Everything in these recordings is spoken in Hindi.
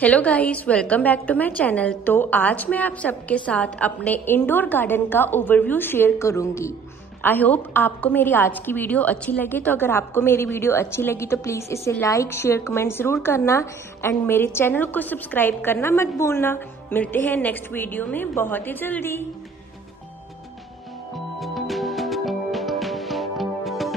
Hello guys welcome back to my channel तो आज मैं आप सबके साथ अपने इंडोर गार्डन का ओवरव्यू शेयर करूँगी। आई होप आपको मेरी आज की वीडियो अच्छी लगे। तो अगर आपको मेरी वीडियो अच्छी लगी तो प्लीज़ इसे लाइक शेयर कमेंट ज़रूर करना। एंड मेरे चैनल को सब्सक्राइब करना मत भूलना। मिलते हैं नेक्स्ट वीडियो में। बहुत ही जल्दी।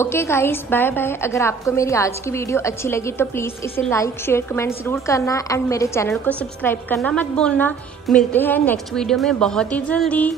ओके गाइस बाय बाय अगर आपको मेरी आज की वीडियो अच्छी लगी तो प्लीज़ इसे लाइक शेयर कमेंट ज़रूर करना एंड मेरे चैनल को सब्सक्राइब करना मत बोलना मिलते हैं नेक्स्ट वीडियो में बहुत ही जल्दी।